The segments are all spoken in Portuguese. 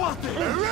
What?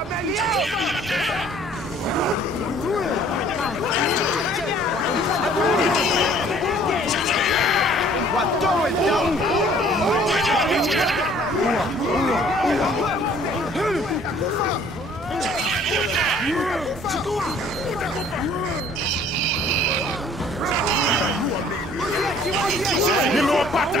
Nimewapata!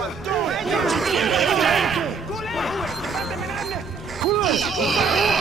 thank you Oh, my God.